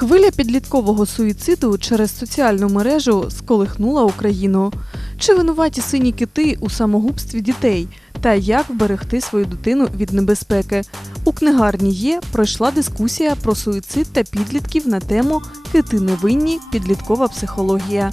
Хвиля підліткового суїциду через соціальну мережу сколихнула Україну. Чи винуваті сині кити у самогубстві дітей? Та як вберегти свою дитину від небезпеки? У книгарні є пройшла дискусія про суїцид та підлітків на тему Кити невинні підліткова психологія.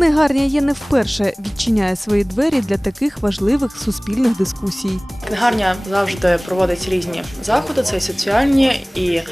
Книгарня є не вперше відчиняє свої двері для таких важливих суспільних дискусій. Книгарня завжди проводить різні заходи, це і соціальні, і е,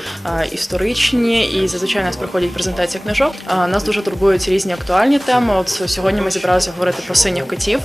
історичні, і зазвичай у нас проходять презентації книжок. Е, нас дуже турбують різні актуальні теми. От сьогодні ми зібралися говорити про синіх котів,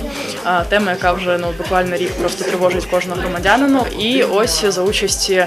е, тема, яка вже ну буквально рік просто тривожить кожного громадянина. І ось за участі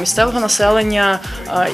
місцевого населення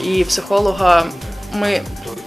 і психолога. Ми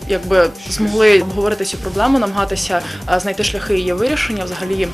якби змогли обговорити цю проблему, намагатися е, знайти шляхи її вирішення, взагалі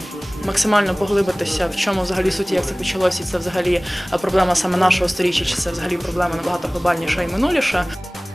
максимально поглибитися, в чому взагалі суті, як це почалося, це взагалі е, проблема саме нашого сторіччя, чи це взагалі проблема набагато глобальніша і минуліша.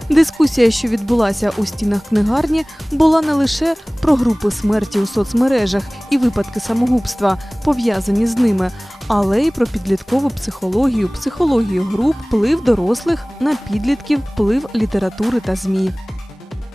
Дискусія, що відбулася у стінах книгарні, була не лише про групи смерті у соцмережах і випадки самогубства, пов'язані з ними, але й про підліткову психологію, психологію груп, вплив дорослих на підлітків, вплив літератури та ЗМІ.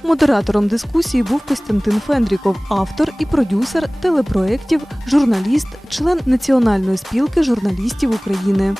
Модератором дискусії був Костянтин Фендріков, автор і продюсер телепроєктів, журналіст, член Національної спілки журналістів України.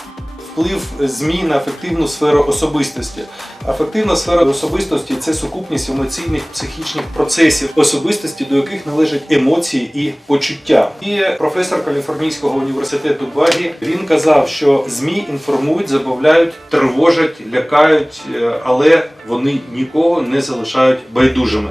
Вплив ЗМІ на афективну сферу особистості. Афективна сфера особистості це сукупність емоційних психічних процесів особистості, до яких належать емоції і почуття. І професор Каліфорнійського університету Багі він казав, що ЗМІ інформують, забавляють, тривожать, лякають, е, але вони нікого не залишають байдужими.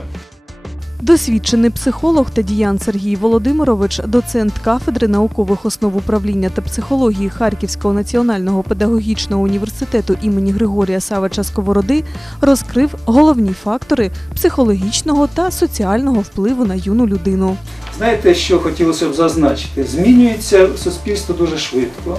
Досвідчений психолог та діян Сергій Володимирович, доцент кафедри наукових основ управління та психології Харківського національного педагогічного університету імені Григорія Савича Сковороди, розкрив головні фактори психологічного та соціального впливу на юну людину. Знаєте, що хотілося б зазначити? Змінюється суспільство дуже швидко.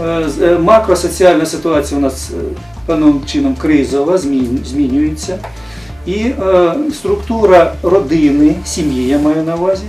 Е, е, Макросоціальна ситуація у нас е, певним чином кризова, змінюється. І е, структура родини, сім'ї, я маю на увазі,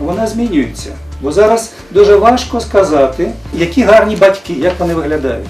вона змінюється. Бо зараз дуже важко сказати, які гарні батьки, як вони виглядають.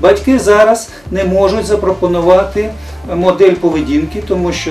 Батьки зараз не можуть запропонувати модель поведінки, тому що,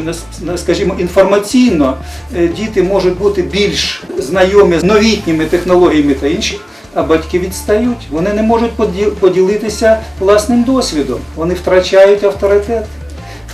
скажімо, інформаційно е, діти можуть бути більш знайомі з новітніми технологіями та іншим, а батьки відстають. Вони не можуть поді- поділитися власним досвідом. Вони втрачають авторитет.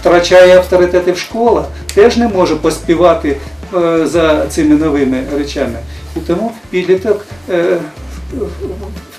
Втрачає авторитети в школах, теж не може поспівати е, за цими новими речами. І тому підліток е,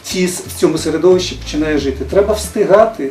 в, цьому середовищі починає жити. Треба встигати.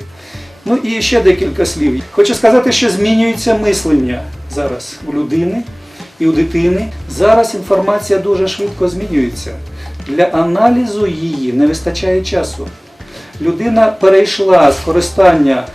Ну і ще декілька слів. Хочу сказати, що змінюється мислення зараз у людини і у дитини. Зараз інформація дуже швидко змінюється. Для аналізу її не вистачає часу. Людина перейшла з користання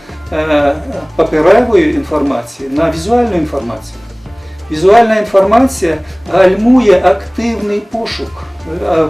паперової інформації на візуальну інформацію. Візуальна інформація гальмує активний пошук. Е,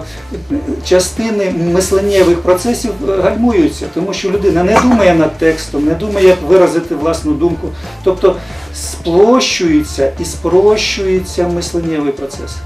Частини мисленнєвих процесів е, гальмуються, тому що людина не думає над текстом, не думає, як виразити власну думку. Тобто сплощується і спрощується мисленнєвий процес.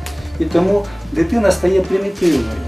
І тому дитина стає примітивною.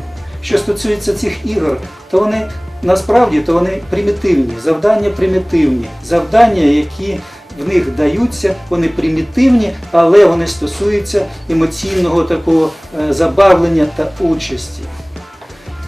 Що стосується цих ігор, то вони насправді то вони примітивні, завдання примітивні, завдання, які в них даються, вони примітивні, але вони стосуються емоційного такого е, забавлення та участі.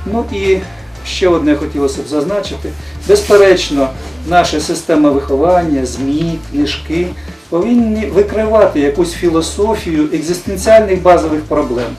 Ну і ще одне хотілося б зазначити. Безперечно, наша система виховання, ЗМІ, книжки повинні викривати якусь філософію екзистенціальних базових проблем.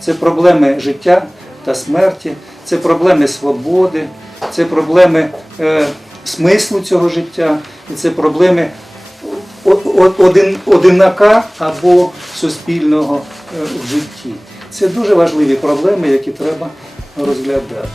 Це проблеми життя та смерті, це проблеми свободи, це проблеми е, смислу цього життя, і це проблеми один, одинака або суспільного е, в житті. Це дуже важливі проблеми, які треба розглядати.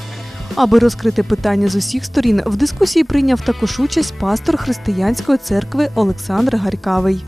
Аби розкрити питання з усіх сторін, в дискусії прийняв також участь пастор християнської церкви Олександр Гарькавий.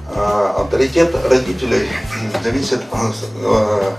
Авторитет родителей зависит, э,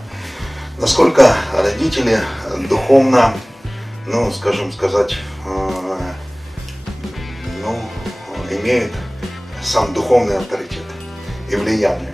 насколько духовно, ну, скажем сказать, э, ну, имеют сам духовный авторитет и влияние.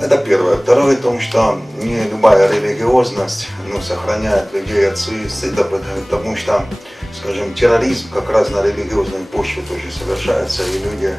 Это первое. Второе в том, что не любая религиозность ну, сохраняет людей от суицида, потому что, скажем, терроризм как раз на религиозной почве тоже совершается, и люди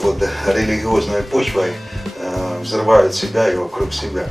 под религиозной почвой э, взрывают себя и вокруг себя.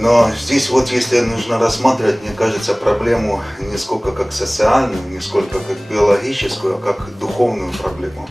Но здесь вот если нужно рассматривать, мне кажется, проблему не сколько как социальную, не сколько как биологическую, а как духовную проблему.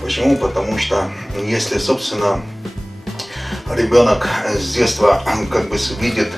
Почему? Потому что если, собственно, ребенок с детства как бы видит,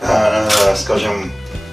э, скажем,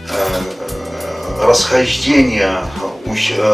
э, расхождение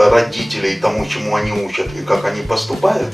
родителей тому, чему они учат и как они поступают,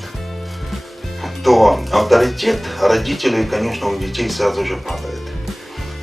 то авторитет родителей, конечно, у детей сразу же падает.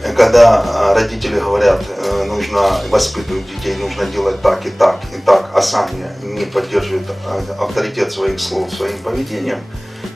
Э, Когда э, родители говорят, э, нужно воспитывать детей, нужно делать так и так и так, а сами не поддерживают э, авторитет своих слов своим поведением,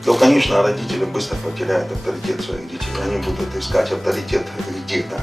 то, конечно, родители быстро потеряют авторитет своих детей. Они будут искать авторитет где-то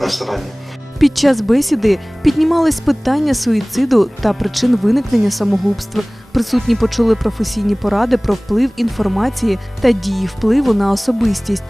на стороне. Під час бесіди піднімались питання суїциду та причин виникнення самогубств. Присутні почули професійні поради про вплив інформації та дії впливу на особистість.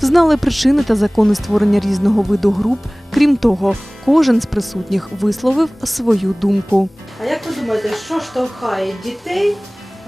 Знали причини та закони створення різного виду груп. Крім того, кожен з присутніх висловив свою думку. А як ви думаєте, що штовхає дітей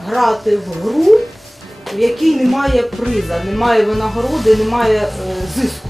грати в гру, в якій немає приза, немає винагороди, немає е, зиску?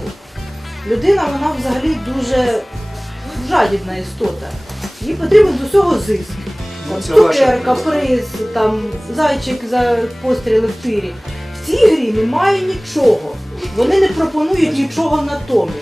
Людина вона взагалі дуже жадібна істота. Їй потрібен з усього зиск. Там, Цукерка, приз, там, зайчик за постріли в тирі. Цій грі немає нічого. Вони не пропонують нічого натомість.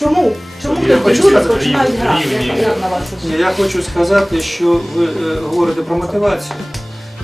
Чому? Чому Я тоді хочу люди сказати, починають рівні- грати? рівні. Як, як на вашу думку? Я хочу сказати, що ви е, говорите про мотивацію.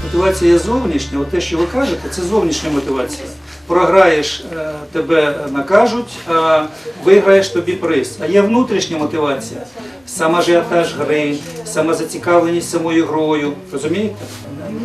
Мотивація є зовнішня, от те, що ви кажете, це зовнішня мотивація. Програєш, е, тебе накажуть, а виграєш тобі приз. А є внутрішня мотивація, сам ажіотаж гри, сама зацікавленість самою грою. Розумієте?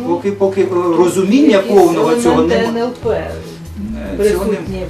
Поки, поки розуміння повного цього немає. НЛП Е, Цього немає.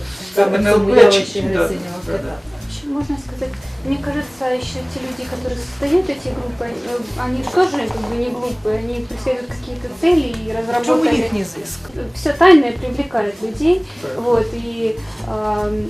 в Там цьому НЛП явищі чи- да, агресивного да, да. кота. Вообще, Можно сказать, мне кажется, еще те люди, которые создают эти группы, э, они тоже как бы не глупые, они преследуют какие-то цели и В чому разработали. їхній зиск? Все тайное привлекает людей, вот, и ам,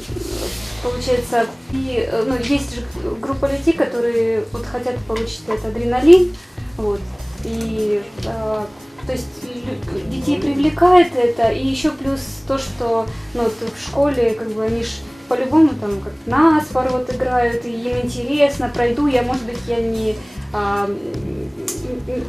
получается, и, э, ну, есть же группа людей, которые вот хотят получить этот адреналин, вот, и а, то есть лю- детей привлекает это, и еще плюс то, что ну, вот в школе как бы они ж по-любому там как на спорт играют, и им интересно, пройду я, может быть, я не а,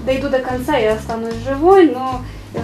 дойду до конца, я останусь живой, но э,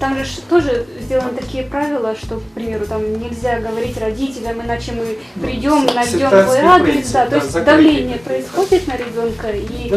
там же тоже сделаны такие правила, что, к примеру, там нельзя говорить родителям, иначе мы придем, с- найдем твой адрес, принцип, да, да, то есть давление происходит на ребенка, и.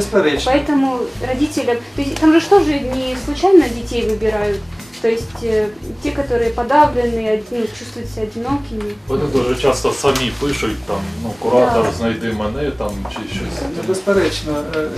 Поэтому родителям, то есть там же тоже не случайно детей выбирают, то есть э, те, которые подавленные, од- ну, чувствуют себя одинокими. Вони дуже часто самі пишуть там, ну, куратор, Да. знайди мене там чи щось. Це Безперечно, Е,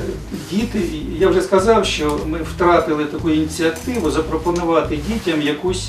діти, я вже сказав, що ми втратили таку ініціативу запропонувати дітям якусь,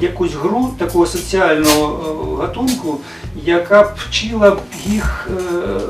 якусь гру такого соціального е, гатунку, яка б вчила б їх е,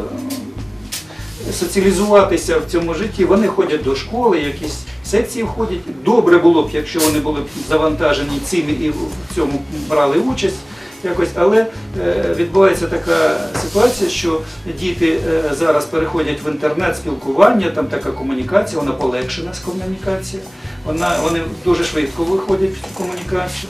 соціалізуватися в цьому житті. Вони ходять до школи, якісь секції входять. Добре було б, якщо вони були б завантажені цими і в цьому брали участь. Якось, але е, відбувається така ситуація, що діти е, зараз переходять в інтернет спілкування, там така комунікація, вона полегшена комунікація. Вона вони дуже швидко виходять в цю комунікацію.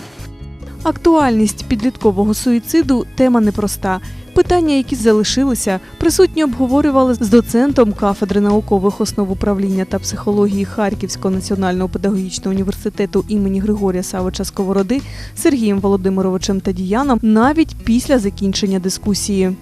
Актуальність підліткового суїциду тема непроста. Питання, які залишилися, присутні обговорювали з доцентом кафедри наукових основ управління та психології Харківського національного педагогічного університету імені Григорія Савича Сковороди Сергієм Володимировичем Тадіяном навіть після закінчення дискусії.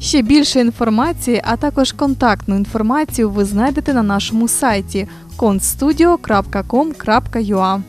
Ще більше інформації, а також контактну інформацію ви знайдете на нашому сайті konstudio.com.ua.